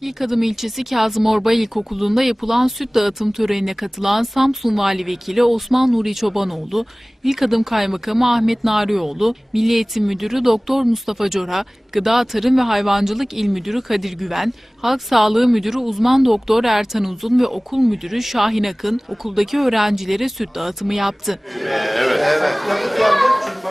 İlk adım ilçesi Kazım Orbay İlkokulu'nda yapılan süt dağıtım törenine katılan Samsun Vali Vekili Osman Nuri Çobanoğlu, İlk adım Kaymakamı Ahmet Narioğlu, Milli Eğitim Müdürü Doktor Mustafa Cora, Gıda Tarım ve Hayvancılık İl Müdürü Kadir Güven, Halk Sağlığı Müdürü Uzman Doktor Ertan Uzun ve Okul Müdürü Şahin Akın okuldaki öğrencilere süt dağıtımı yaptı. Bir de,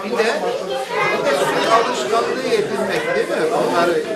bir de süt alışkanlığı edinmek değil mi? Onları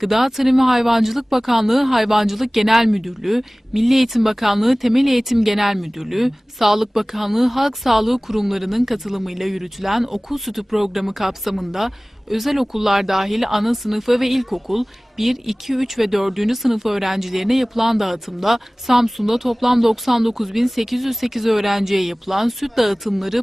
Gıda Tarım ve Hayvancılık Bakanlığı Hayvancılık Genel Müdürlüğü, Milli Eğitim Bakanlığı Temel Eğitim Genel Müdürlüğü, Sağlık Bakanlığı Halk Sağlığı Kurumlarının katılımıyla yürütülen okul sütü programı kapsamında özel okullar dahil ana sınıfı ve ilkokul 1, 2, 3 ve 4. sınıf öğrencilerine yapılan dağıtımda Samsun'da toplam 99.808 öğrenciye yapılan süt dağıtımları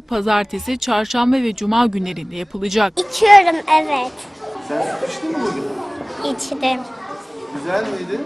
pazartesi, çarşamba ve cuma günlerinde yapılacak. İçiyorum evet. Sen süt içtin mi bugün? İçtim. Güzel miydi?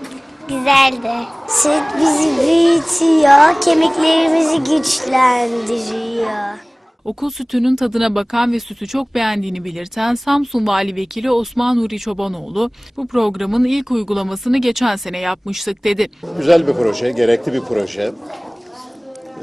Güzeldi. Süt bizi büyütüyor, kemiklerimizi güçlendiriyor. Okul sütünün tadına bakan ve sütü çok beğendiğini belirten Samsun Vali Vekili Osman Nuri Çobanoğlu, bu programın ilk uygulamasını geçen sene yapmıştık dedi. Güzel bir proje, gerekli bir proje.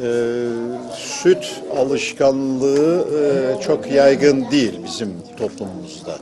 Ee, süt alışkanlığı e, çok yaygın değil bizim toplumumuzda.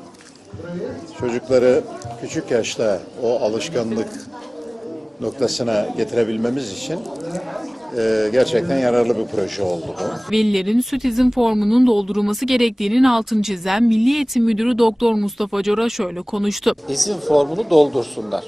Çocukları küçük yaşta o alışkanlık noktasına getirebilmemiz için e, gerçekten yararlı bir proje oldu bu. Velilerin süt izin formunun doldurulması gerektiğinin altını çizen Milli Eğitim Müdürü Doktor Mustafa Cora şöyle konuştu. izin formunu doldursunlar.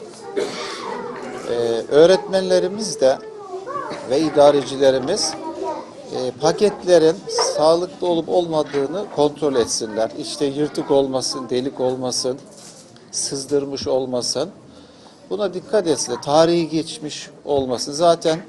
Ee, öğretmenlerimiz de ve idarecilerimiz e, paketlerin sağlıklı olup olmadığını kontrol etsinler. İşte yırtık olmasın, delik olmasın, sızdırmış olmasın. Buna dikkat etsinler. Tarihi geçmiş olmasın. Zaten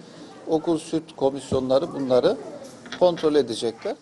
okul süt komisyonları bunları kontrol edecekler.